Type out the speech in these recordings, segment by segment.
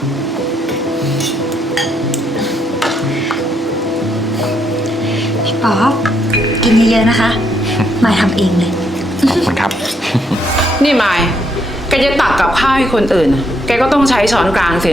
พี่ป๊อปกินเยอะๆนะคะมายทำเองเลย ขอบคุณครับ นี่มายแกจะตักกับข้าวให้คนอื่น แกก็ต้องใช้ช้อนกลางสิ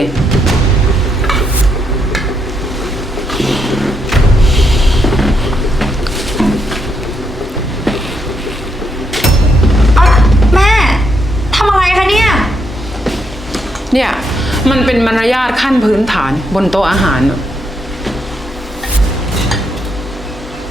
อ๊ะแม่ทำอะไรคะเนี่ย เนี่ย มันเป็นมารยาทขั้นพื้นฐานบนโต๊ะอาหารน่ะ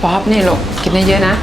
ป๊อปนี่ลูกกินเยอะๆนะ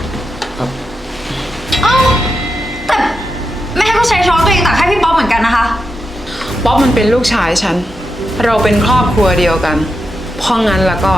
เอ้าแต่แม่ก็ใช้ช้อนตัวเองตักให้พี่ป๊อปเหมือนกันนะคะ ป๊อปมันเป็นลูกชายฉัน เราเป็นครอบครัวเดียวกัน เพราะงั้นแล้วก็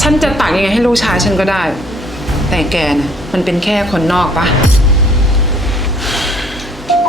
ฉันจะตักยังไงให้ลูกชายฉันก็ได้ แต่แกนะมันเป็นแค่คนนอกปะ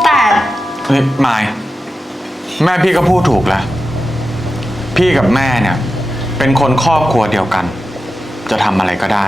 แต่เฮ้ยมาย แม่พี่ก็พูดถูกแล้ว พี่กับแม่เนี่ย เป็นคนครอบครัวเดียวกัน จะทำอะไรก็ได้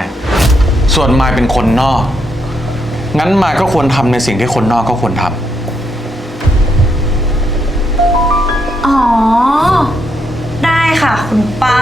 ส่วนมายเป็นคนนอก งั้นมายก็ควรทำในสิ่งที่คนนอกก็ควรทำอ๋อ ได้ค่ะคุณป้า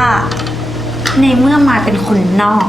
ในเมื่อมายเป็นคนนอก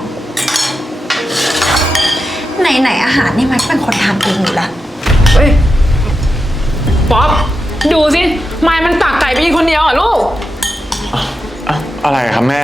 ไหนๆอาหารนี่มายก็เป็นคนทำเองอยู่แล้วเฮ้ย ป๊อป ดูสิมายมันตักไก่ไปกินคนเดียวอะลูกอะอะไรครับแม่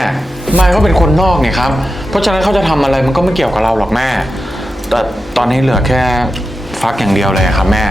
มายก็เป็นคนนอกเนี่ยครับ เพราะฉะนั้นเขาจะทำอะไรมันก็ไม่เกี่ยวกับเราหรอกแม่ แต่ตอนนี้เหลือแค่ฟักอย่างเดียวเลยครับแม่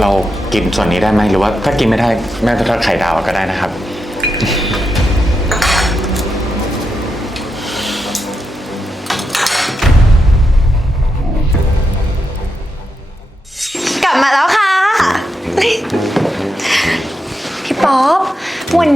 เรากินส่วนนี้ได้ไหมหรือว่าถ้ากินไม่ได้แม่จะทอดไข่ดาวก็ได้นะครับ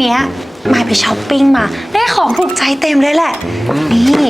เนี้ยมายไปช้อปปิ้งมา ได้ของถูกใจเต็มเลยแหละ นี่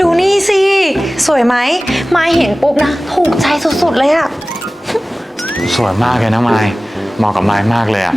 ดูนี่สิ สวยไหมมายเห็นปุ๊บนะ ถูกใจสุดๆเลยอะสวยมากเลยนะมายเหมาะกับมายมากเลยอะ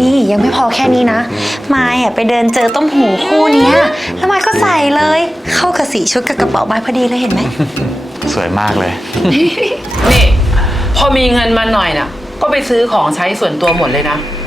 นี่ยังไม่พอแค่นี้นะ มายอะไปเดินเจอต้มหูคู่เนี้ย แล้วมายก็ใส่เลย เข้ากับสีชุดกับกระเป๋ามายพอดีเลยเห็นไหม สวยมากเลย นี่ พอมีเงินมาหน่อยน่ะ ก็ไปซื้อของใช้ส่วนตัวหมดเลยนะแ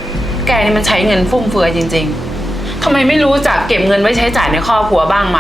กนี่มันใช้เงินฟุ่มเฟือยจริง ๆทำไมไม่รู้จักเก็บเงินไว้ใช้จ่ายในครอบครัวบ้างไหม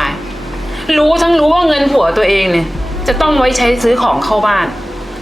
รู้ทั้งรู้ว่าเงินผัวตัวเองเนี่ย จะต้องไว้ใช้ซื้อของเข้าบ้าน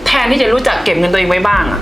แทนที่จะรู้จักเก็บเงินตัวเองไว้บ้างอะ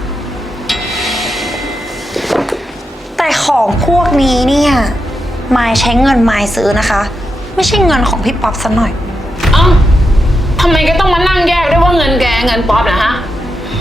แต่ของพวกนี้เนี่ยมายใช้เงินมายซื้อนะคะ ไม่ใช่เงินของพี่ป๊อปสักหน่อย เอ้าทำไมแก็ต้องมานั่งแยกด้วยว่าเงินแกเงินป๊อปนะฮะ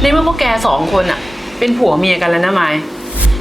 ในเมื่อพวกแกสองคนอะเป็นผัวเมียกันแล้วนะไมาย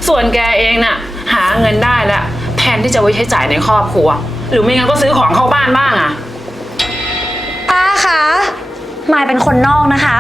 ส่วนแกเองน่ะหาเงินได้แล้วแทนที่จะไว้ใช้จ่ายในครอบครัว หรือไม่งั้นก็ซื้อของเข้าบ้านบ้างอะป้าคะมายเป็นคนนอกนะคะ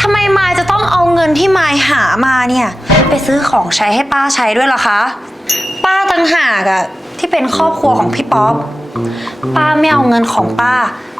ทำไมมายจะต้องเอาเงินที่มายหามาเนี่ย ไปซื้อของใช้ให้ป้าใช้ด้วยล่ะคะ ป้าต่างหากอะที่เป็นครอบครัวของพี่ป๊อป ป้าไม่เอาเงินของป้า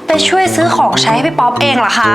ไปช่วยซื้อของใช้ให้พี่ป๊อปเองเหรอคะ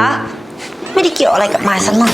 ไม่ได้เกี่ยวอะไรกับมายสักหน่อย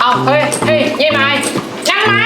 เอาเฮ้ยเฮ้ยยายไม้ นางไม้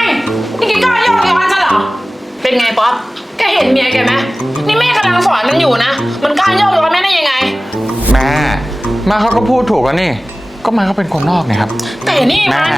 นี่แกกล้าโยกกับมันซะเหรอ เป็นไงป๊อปแกเห็นเมียแกไหมนี่แม่กำลังสอนมันอยู่นะ มันกล้าโยกกับแม่ได้ยังไง แม่แม่เขาก็พูดถูกแล้วนี่ ก็มายเขาเป็นคนนอกเนี่ยครับ แต่นี่แม่มัน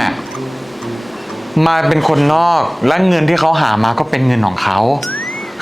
มายเป็นคนนอกและเงินที่เขาหามาก็เป็นเงินของเขา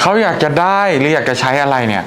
เขาอยากจะได้หรืออยากจะใช้อะไรเนี่ย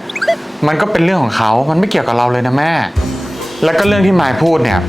มันก็เป็นเรื่องของเขา มันไม่เกี่ยวกับเราเลยนะแม่ แล้วก็เรื่องที่มายพูดเนี่ย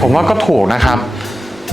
ผมว่าก็ถูกนะครับ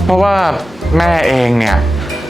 เพราะว่าแม่เองเนี่ย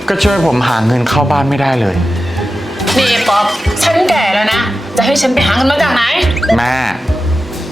ก็ช่วยผมหาเงินเข้าบ้านไม่ได้เลย นี่ป๊อปฉันแก่แล้วนะ จะให้ฉันไปหาเงินมาจากไหน แม่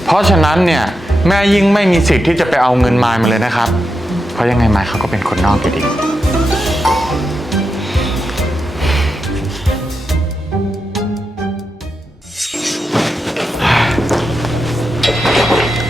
เพราะฉะนั้นเนี่ย แม่ยิ่งไม่มีสิทธิ์ที่จะไปเอาเงินมายมาเลยนะครับ เพราะยังไงมายเขาก็เป็นคนนอกอยู่ดี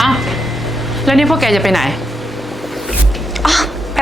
อ้าวแล้วนี่พวกแกจะไปไหนอ๋อไป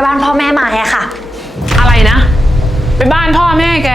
บ้านพ่อแม่มายอะค่ะ อะไรนะ ไปบ้านพ่อแม่แก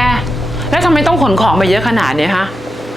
แล้วทำไมต้องขนของไปเยอะขนาดเนี้ยฮะ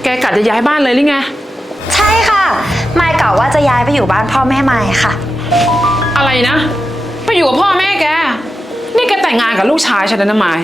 แกกะจะย้ายบ้านเลยหรือไง ใช่ค่ะ มายกล่าวว่าจะย้ายไปอยู่บ้านพ่อแม่มายอะค่ะ อะไรนะ ไปอยู่กับพ่อแม่แก นี่แกแต่งงานกับลูกชายฉันแล้วนะมาย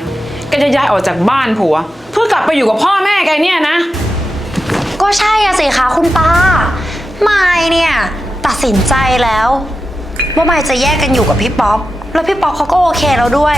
แกจะย้ายออกจากบ้านผัว เพื่อกลับไปอยู่กับพ่อแม่แกเนี่ยนะ ก็ใช่อะสิคะคุณป้ามายเนี่ย ตัดสินใจแล้ว ว่ามายจะแยกกันอยู่กับพี่ป๊อป แล้วพี่ป๊อกเขาก็โอเคแล้วด้วย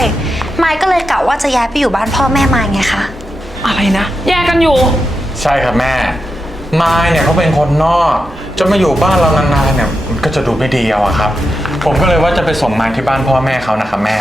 มายก็เลยกะว่าจะย้ายไปอยู่บ้านพ่อแม่มายไงคะ อะไรนะ แยกกันอยู่ ใช่ครับแม่ มายเนี่ยเขาเป็นคนนอกจะมาอยู่บ้านเรานานๆเนี่ยมันก็จะดูไม่ดีเอาอะครับ ผมก็เลยว่าจะไปส่งมายที่บ้านพ่อแม่เขานะครับแม่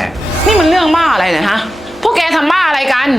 นี่มันเรื่องบ้าอะไรเนี่ยฮะ พวกแกทำบ้าอะไรกัน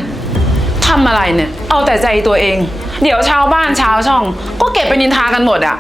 ทำอะไรเนี่ย เอาแต่ใจตัวเอง เดี๋ยวชาวบ้านชาวช่อง ก็เก็บไปนินทากันหมดอะ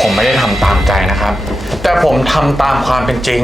ผมไม่ได้ทำตามใจนะครับ แต่ผมทำตามความเป็นจริง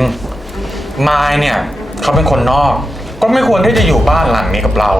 มายเนี่ยเขาเป็นคนนอก ก็ไม่ควรที่จะอยู่บ้านหลังนี้กับเรา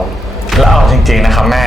แล้วเอาจริงๆนะครับแม่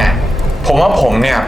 ผมว่าผมเนี่ย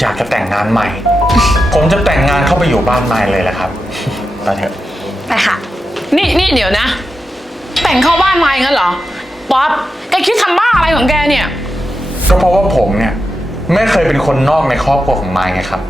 อยากจะแต่งงานใหม่ ผมจะแต่งงานเข้าไปอยู่บ้านมายเลยแหละครับไปเถอะไปค่ะ นี่นี่เดี๋ยวนะ แต่งเข้าบ้านมาอย่างนั้นเหรอ ป๊อป แกคิดทำบ้าอะไรของแกเนี่ย ก็เพราะว่าผมเนี่ย ไม่เคยเป็นคนนอกในครอบครัวของมายไงครับ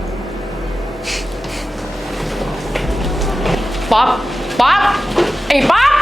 ป๊อป ป๊อปไอ้ ป๊อป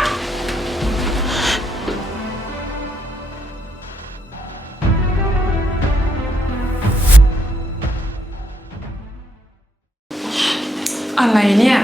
อะไรเนี่ย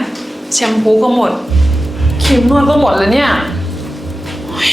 แชมพูก็หมดครีมนวดก็หมดแล้วเนี่ยโอ๊ย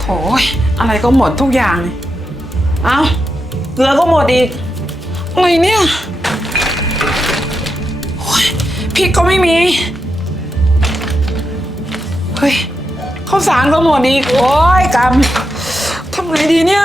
โถยอะไรก็หมดทุกอย่างเลยเอ้าเกลือก็หมดอีก อะไรเนี่ย พริกก็ไม่มี เฮ้ยข้าวสารก็หมดอีก โอ้ยกำทำไงดีเนี่ย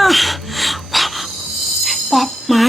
ป๊อปไม้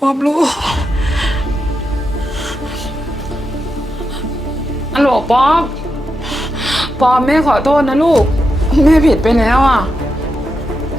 ป๊อปลูกอัลโหลป๊อปป๊อปแม่ขอโทษนะลูก แม่ผิดไปแล้วอะ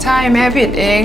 ใช่แม่ผิดเอง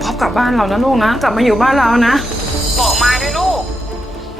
ป๊อปกลับบ้านเรานะลูกนะ กลับมาอยู่บ้านเรานะ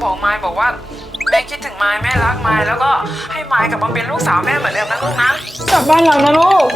บอกไม้บอกว่าแม่คิดถึงไม้แม่รักไม้แล้วก็ให้ไม้กลับมาเป็นลูกสาวแม่เหมือนเดิมนะลูกนะกลับบ้านเรานะลูก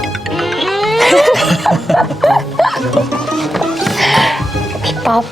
พี่ป๊อป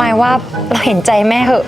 มายว่าเราเห็นใจแม่เหอะ